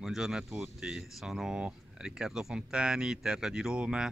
Buongiorno a tutti, sono Riccardo Fontani, terra di Roma,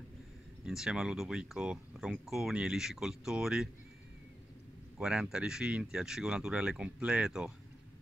insieme a Ludovico Ronconi, elicicoltori, 40 recinti, al ciclo naturale completo,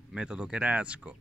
metodo Cherazco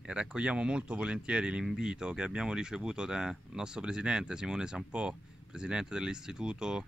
e raccogliamo molto volentieri l'invito che abbiamo ricevuto dal nostro presidente Simone Sampò, presidente dell'Istituto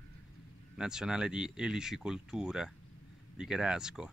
Nazionale di Elicicoltura di Cherazco,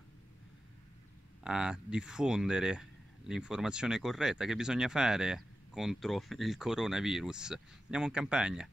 a diffondere l'informazione corretta che bisogna fare contro il coronavirus. Andiamo in campagna.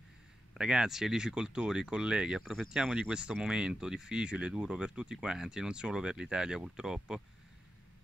Ragazzi, elicicoltori, colleghi, approfittiamo di questo momento difficile, duro per tutti quanti, non solo per l'Italia purtroppo,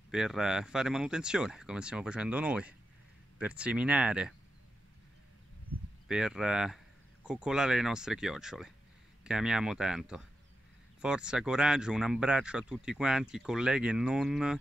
per eh, fare manutenzione, come stiamo facendo noi, per seminare, per eh, coccolare le nostre chiocciole, che amiamo tanto. Forza, coraggio, un abbraccio a tutti quanti, colleghi e non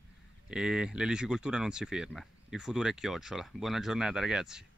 e l'elicicoltura non si ferma. Il futuro è chiocciola. Buona giornata ragazzi.